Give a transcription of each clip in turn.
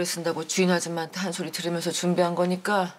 오래 쓴다고 주인 아줌마한테 한 소리 들으면서 준비한 거니까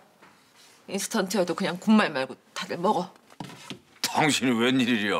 인스턴트여도 그냥 군말 말고 다들 먹어. 당신이 웬일이야?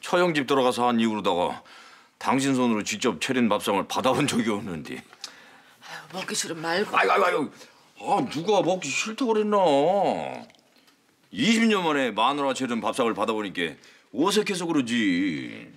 처형 집 들어가서 한 이후로다가 당신 손으로 직접 차린 밥상을 받아본 적이 없는데. 먹기 싫으면 말고. 아이고 아이고 아이고. 아 누가 먹기 싫다고 그랬나? 20년 만에 마누라 차린 밥상을 받아보니까 어색해서 그러지.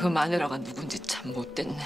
그 마누라가 누군지 참 못됐네.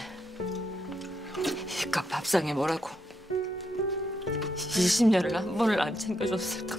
이깟 밥상에 뭐라고 20년을 한 번을 안 챙겨줬을까?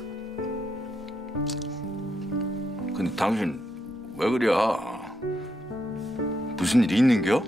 근데 당신 왜 그래? 무슨 일이 있는겨?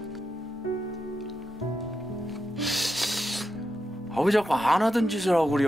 아왜 자꾸 안 하던 짓을 하고 그래?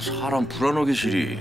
사람 불안하게 시리.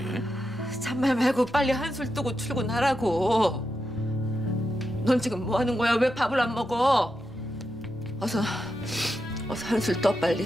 잔말 말고 빨리 한술 뜨고 출근하라고. 넌 지금 뭐 하는 거야? 왜 밥을 안 먹어? 어서 어서 한술 떠 빨리.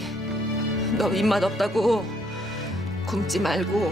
너 입맛 없다고 굶지 말고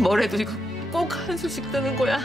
뭐래도 이거 꼭 한술씩 뜨는 거야.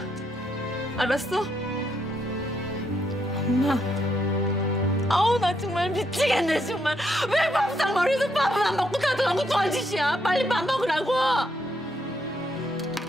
알았어? 엄마. 아우 나 정말 미치겠네 정말 왜 밥상 머리에서 밥을 안 먹고 엉뚱한 짓이야 빨리 밥 먹으라고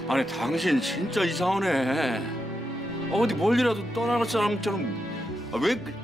아니 당신 진짜 이상하네. 어디 멀리라도 떠나갈 사람처럼 아, 왜? 그-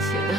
지은아,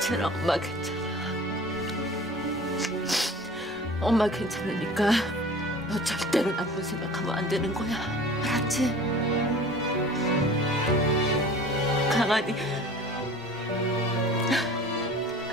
지은아 엄마 괜찮아. 엄마 괜찮으니까 너 절대로 나쁜 생각하면 안 되는 거야. 알았지? 강아지.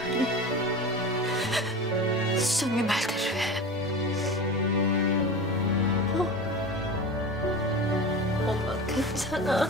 아니, 수정이 말대로 해. 어? 엄마 괜찮아. 아,